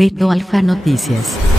Beto Alfa Noticias.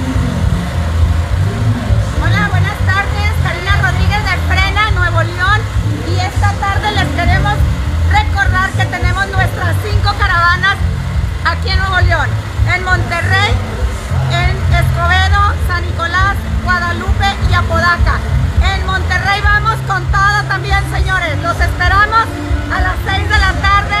Apodaca. En Monterrey vamos con todo también, señores. Los esperamos a las 6 de la tarde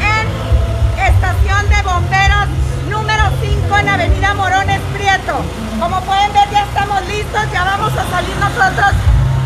en Estación de Bomberos número 5 en Avenida Morones Prieto. Como pueden ver ya estamos listos, ya vamos a salir nosotros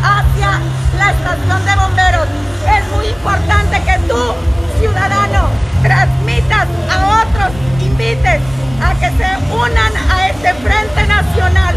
hacia la estación de bomberos. Es muy importante que tú, ciudadano, transmitas a otros, invites a que se unan a este Frente Nacional,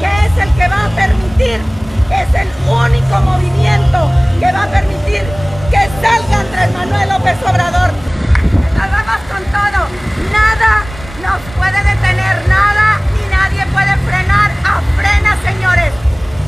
que es el es el único movimiento que va a permitir que salga Andrés Manuel López Obrador. Nos vamos con todo. Nada nos puede detener, nada ni nadie puede frenar a frena, señores.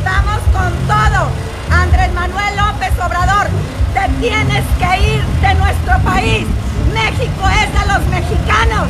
Vamos con todo. Andrés Manuel López Obrador, te tienes que ir de nuestro país. México es de los mexicanos